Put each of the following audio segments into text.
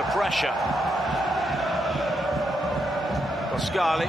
under pressure. Boscagli.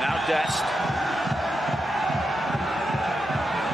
Now Dest.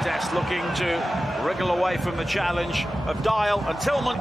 Dest looking to wriggle away from the challenge of Deijl and Tillman.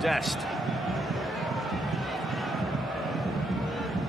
Dest.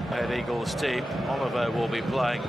Head Eagles team. Oliver will be playing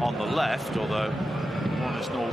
on the left, although one is no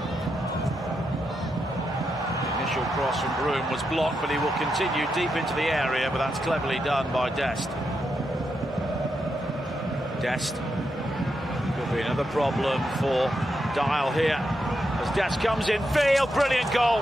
cross from Broom was blocked, but he will continue deep into the area, but that's cleverly done by Dest. Dest could be another problem for Deijl here as Dest comes in field, brilliant goal.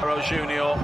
Mauro Júnior,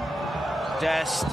Dest,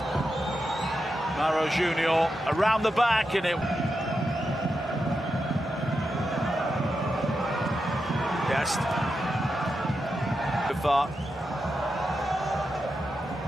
Mauro Júnior around the back, and it Dest. Far.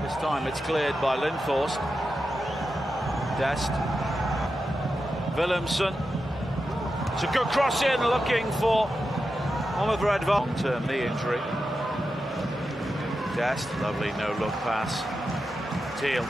This time it's cleared by Linthorst. Dest. Willemsen. It's a good cross in looking for Oliver Edvard. Long term knee injury. Dest. Lovely no look pass. Teal.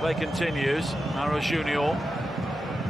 Play continues. Mauro Júnior.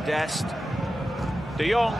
Dest. De Jong.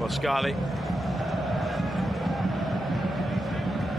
Boscagli.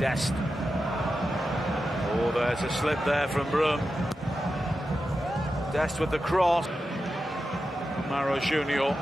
Dest. Oh, there's a slip there from Broom. Dest with the cross. Mauro Júnior.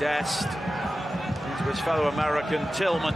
Dest. Into his fellow American Tillman.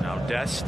Now Dest.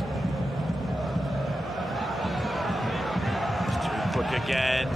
Quick again.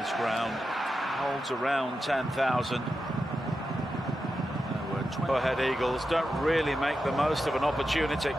This ground holds around 10,000. Go ahead, Eagles don't really make the most of an opportunity. It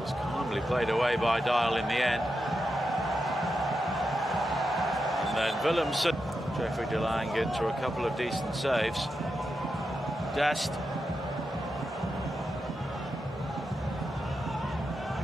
was calmly played away by Deijl in the end. And then Willemsen, Jeffrey de Lange into a couple of decent saves. Dest.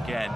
Again,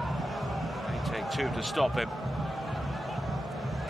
they take two to stop him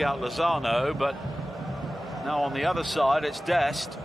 out Lozano, but now on the other side it's Dest.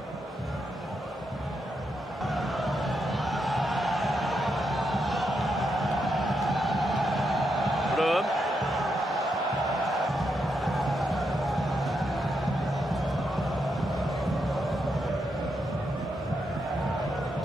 Broom.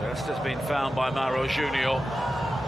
Dest has been found by Mauro Júnior.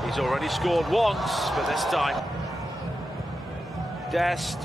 He's already scored once, but this time Dest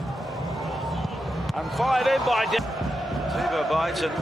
and fired in by Tivo Biden.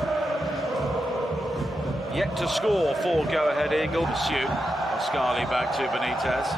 Yet to score for go-ahead Eagle. Pursuit. Boscagli back to Benitez.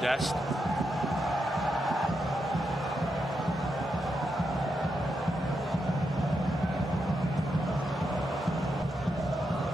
Dest.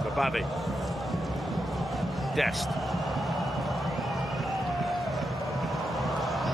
Babadi. Dest.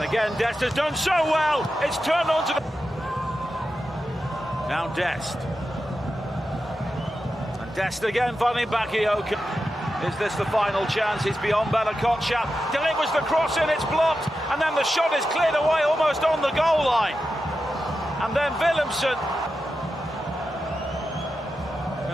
Again, Dest has done so well. It's turned on to the. Now Dest. And Dest again finding Bakayoko. Is this the final chance? He's beyond Bella-Kotchap. Delivers the cross in, it's blocked. And then the shot is cleared away almost on the goal line. And then Willemsen.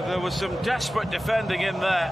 There was some desperate defending in there.